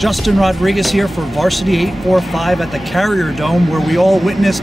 Justin Rodriguez here for Varsity 845 at the Carrier Dome, where we all witnessed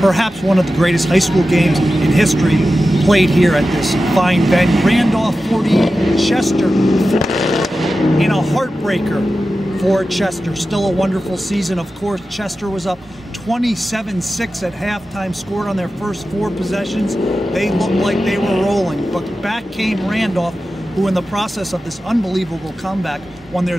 perhaps one of the greatest high school games in history played here at this fine venue. Randolph 48, Chester in a heartbreaker for Chester. Still a wonderful season. Of course, Chester was up 27-6 at halftime, scored on their first four possessions. They looked like they were rolling, but back came Randolph, who in the process of this unbelievable comeback won their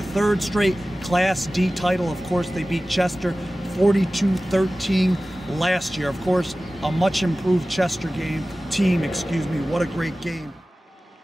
third straight Class D title. Of course, they beat Chester 42-13 last year. Of course, a much improved Chester game team, excuse me. What a great game.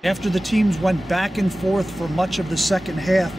After the teams went back and forth for much of the second half,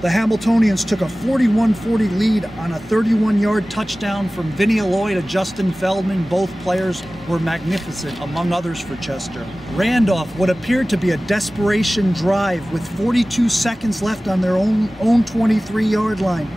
the Hambletonians took a 41-40 lead on a 31-yard touchdown from Vinny Alloy to Justin Feldman. Both players were magnificent, among others for Chester. Randolph, what appeared to be a desperation drive with 42 seconds left on their own, own 23-yard line.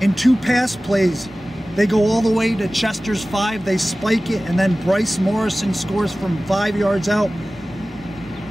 In two pass plays, they go all the way to Chester's five, they spike it, and then Bryce Morrison scores from five yards out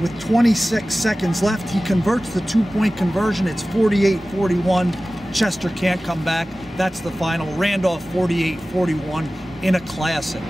with 26 seconds left. He converts the two-point conversion. It's 48-41. Chester can't come back. That's the final. Randolph 48-41 in a classic.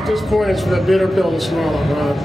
At this point, it's for the bitter pill to swallow.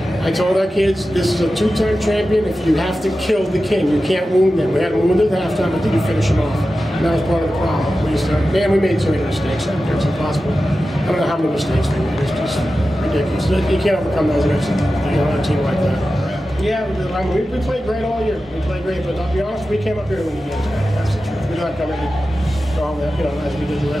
I told our kids, this is a two-time champion. If you have to kill the king, you can't wound them. We had them wounded at halftime, but did you finish him off. And that was part of the problem. We used to, man, we made so many mistakes. It's impossible. I don't know how many mistakes they made. It's just ridiculous. You can't overcome those against you know, a team like that. Yeah, we, we played great all year. We played great, but I'll be honest, we came up here to win the games. That's the truth. We're not coming to home, you know, as we did the,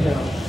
you know,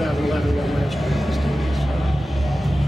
2011 when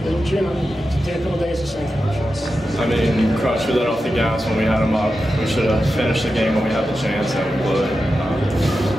we were It'll, you know, take a couple days to sink in. I mean, Crush, we let off the gas when we had them up. We should have finished the game when we had the chance, and we blew it. Um,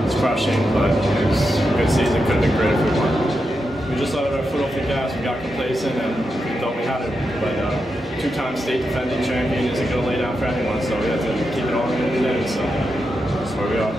it's crushing, but it was a good season. Could have been great if we won. We just let our foot off the gas. We got complacent, and we thought we had it. But uh, two-time state defending champion isn't going to lay down for anyone, so we have to keep it all in the end. So that's where we are.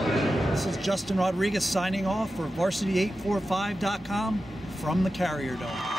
This is Justin Rodriguez signing off for Varsity845.com from the Carrier Dome.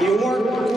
humor